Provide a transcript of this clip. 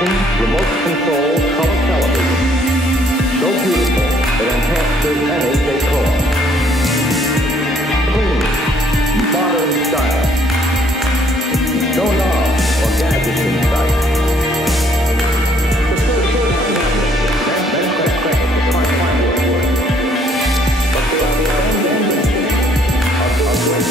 motion, remote control, color television. So beautiful, it enhances any decor.